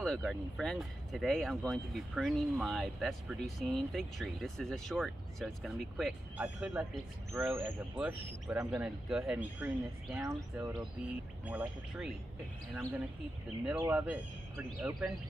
Hello gardening friend. Today I'm going to be pruning my best producing fig tree. This is a short, so it's going to be quick. I could let this grow as a bush, but I'm going to go ahead and prune this down so it'll be more like a tree. And I'm going to keep the middle of it pretty open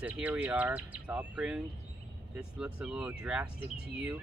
So here we are, it's all pruned. This looks a little drastic to you.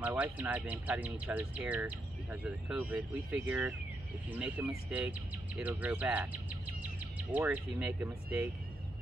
My wife and I have been cutting each other's hair because of the COVID. We figure if you make a mistake, it'll grow back. Or if you make a mistake,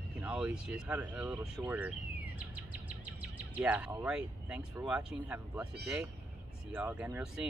you can always just cut it a little shorter. Yeah, all right, thanks for watching. Have a blessed day. See y'all again real soon.